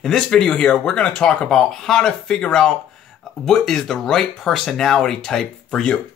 In this video here, we're going to talk about how to figure out what is the right personality type for you.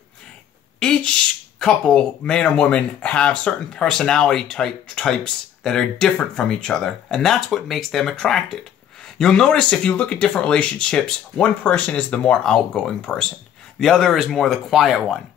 Each couple, man and woman, have certain personality type, types that are different from each other, and that's what makes them attracted. You'll notice if you look at different relationships, one person is the more outgoing person. The other is more the quiet one.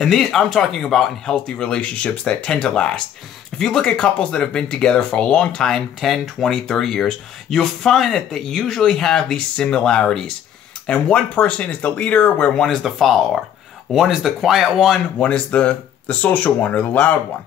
And these I'm talking about in healthy relationships that tend to last. If you look at couples that have been together for a long time, 10, 20, 30 years, you'll find that they usually have these similarities. And one person is the leader where one is the follower. One is the quiet one, one is the, the social one or the loud one.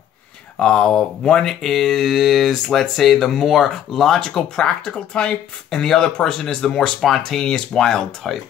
Uh, one is, let's say, the more logical, practical type, and the other person is the more spontaneous, wild type.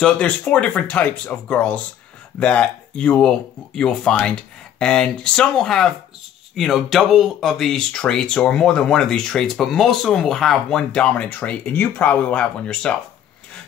So there's four different types of girls that you will you will find, and some will have you know double of these traits or more than one of these traits, but most of them will have one dominant trait, and you probably will have one yourself.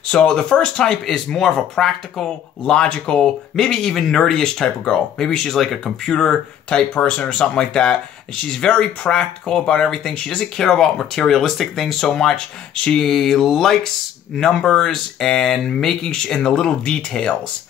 So the first type is more of a practical, logical, maybe even nerdyish type of girl. Maybe she's like a computer type person or something like that. And she's very practical about everything. She doesn't care about materialistic things so much. She likes numbers and making sh- and the little details.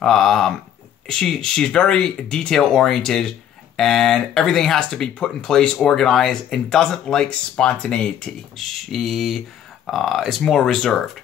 Um, she she's very detail oriented and everything has to be put in place, organized, and doesn't like spontaneity. She uh, is more reserved.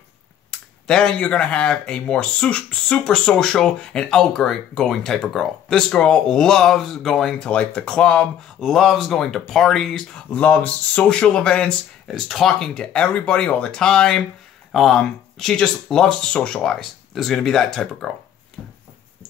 Then you're gonna have a more su- super social and outgoing type of girl. This girl loves going to like the club, loves going to parties, loves social events, is talking to everybody all the time. Um, she just loves to socialize. There's going to be that type of girl.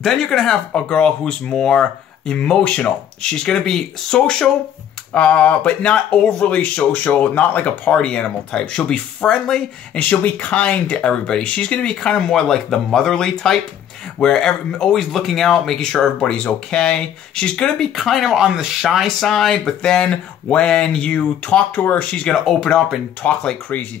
Then you're going to have a girl who's more emotional. She's going to be social, uh, but not overly social, not like a party animal type. She'll be friendly and she'll be kind to everybody. She's going to be kind of more like the motherly type, where every, always looking out, making sure everybody's okay. She's going to be kind of on the shy side, but then when you talk to her, she's going to open up and talk like crazy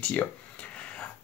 to you.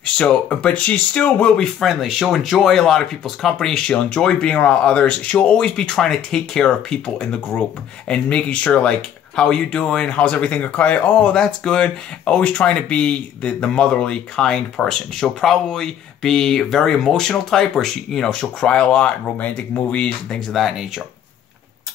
So, but she still will be friendly. She'll enjoy a lot of people's company. She'll enjoy being around others. She'll always be trying to take care of people in the group and making sure, like, how are you doing? How's everything okay? Oh, that's good. Always trying to be the, the motherly, kind person. She'll probably be a very emotional type where she, you know, she'll cry a lot in romantic movies and things of that nature.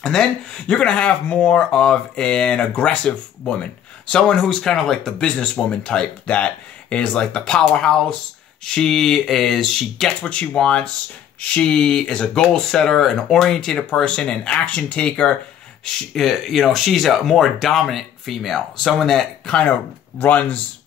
And then you're going to have more of an aggressive woman. Someone who's kind of like the businesswoman type that is like the powerhouse. She is, she gets what she wants. She is a goal setter, an orientated person, an action taker. She, uh, you know, she's a more dominant female, someone that kind of runs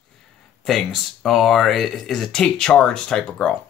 things or is a take charge type of girl.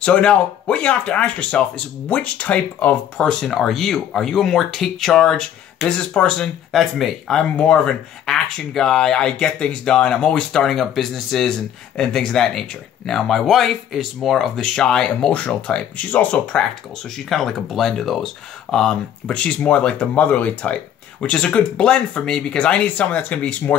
So now what you have to ask yourself is which type of person are you? Are you a more take charge business person? That's me. I'm more of an action guy. I get things done. I'm always starting up businesses and, and things of that nature. Now my wife is more of the shy emotional type. She's also practical. So she's kind of like a blend of those. Um, but she's more like the motherly type, which is a good blend for me because I need someone that's going to be more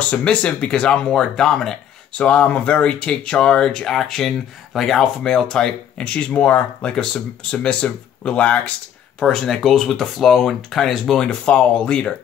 submissive because I'm more dominant. So I'm a very take charge, action, like alpha male type, and she's more like a sub- submissive, relaxed person that goes with the flow and kind of is willing to follow a leader.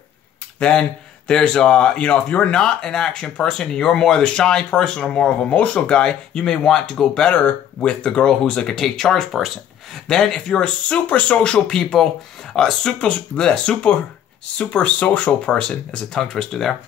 Then there's uh you know if you're not an action person and you're more of the shy person or more of an emotional guy you may want to go better with the girl who's like a take charge person then if you're a super social people uh super super super social person as a tongue twister there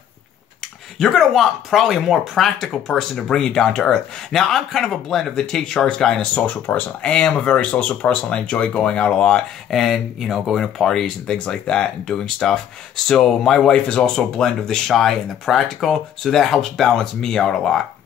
you're going to want probably a more practical person to bring you down to earth. Now, I'm kind of a blend of the take charge guy and a social person. I am a very social person. I enjoy going out a lot and, you know, going to parties and things like that and doing stuff. So my wife is also a blend of the shy and the practical. So that helps balance me out a lot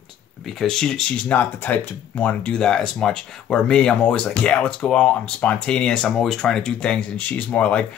because she she's not the type to want to do that as much. Where me, I'm always like, yeah, let's go out. I'm spontaneous. I'm always trying to do things, and she's more like,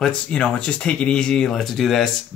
let's you know, let's just take it easy. Let's do this.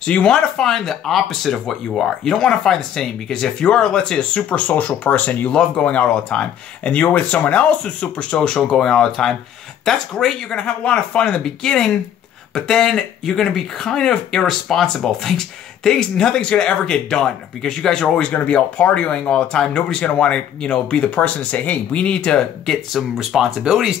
So you want to find the opposite of what you are. You don't want to find the same because if you're, let's say, a super social person, you love going out all the time, and you're with someone else who's super social, going out all the time, that's great. You're going to have a lot of fun in the beginning, but then you're going to be kind of irresponsible. Things, things, nothing's going to ever get done because you guys are always going to be out partying all the time. Nobody's going to want to, you know, be the person to say, "Hey, we need to get some responsibilities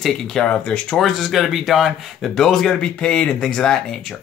taken care of. There's chores that's going to be done, the bills got to be paid, and things of that nature."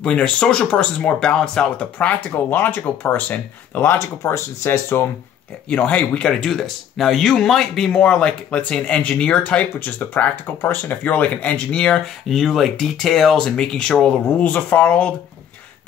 When a social person is more balanced out with the practical, logical person, the logical person says to him, you know, hey, we got to do this. Now, you might be more like, let's say, an engineer type, which is the practical person. If you're like an engineer and you like details and making sure all the rules are followed,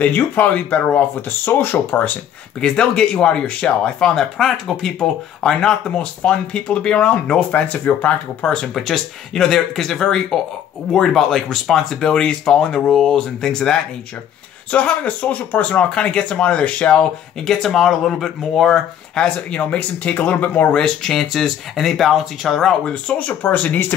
then you'd probably be better off with a social person because they'll get you out of your shell. I found that practical people are not the most fun people to be around. No offense if you're a practical person, but just, you know, they're because they're very uh, worried about like responsibilities, following the rules, and things of that nature. So having a social person around kind of gets them out of their shell and gets them out a little bit more, has you know makes them take a little bit more risk, chances, and they balance each other out. Where the social person needs to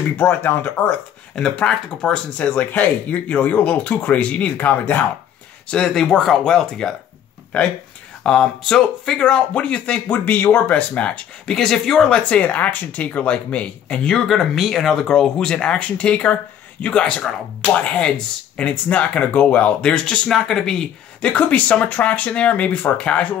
be brought down to earth, and the practical person says like, "Hey, you you know you're a little too crazy. You need to calm it down." So that they work out well together. Okay? Um, so figure out what do you think would be your best match? Because if you're, let's say, an action taker like me, and you're to meet another girl who's an action taker, you guys are to butt heads, and it's not to go well. There's just not to be. There could be some attraction there, maybe for a casual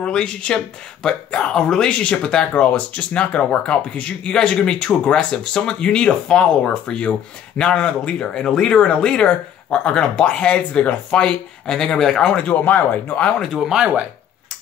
relationship, but a relationship with that girl is just not to work out because you, you guys are to be too aggressive. Someone you need a follower for you, not another leader. And a leader and a leader are, are going to butt heads. They're going to fight, and they're going to be like, "I want to do it my way." No, I want to do it my way,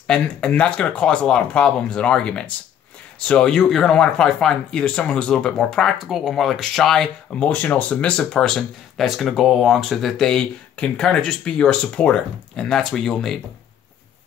and and that's going to cause a lot of problems and arguments. So you, you're going to want to probably find either someone who's a little bit more practical or more like a shy, emotional, submissive person that's going to go along so that they can kind of just be your supporter, and that's what you'll need.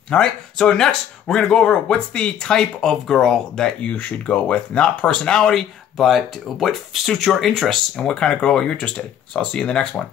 All right, so next we're going to go over what's the type of girl that you should go with. Not personality, but what suits your interests and what kind of girl are you're interested in. So I'll see you in the next one.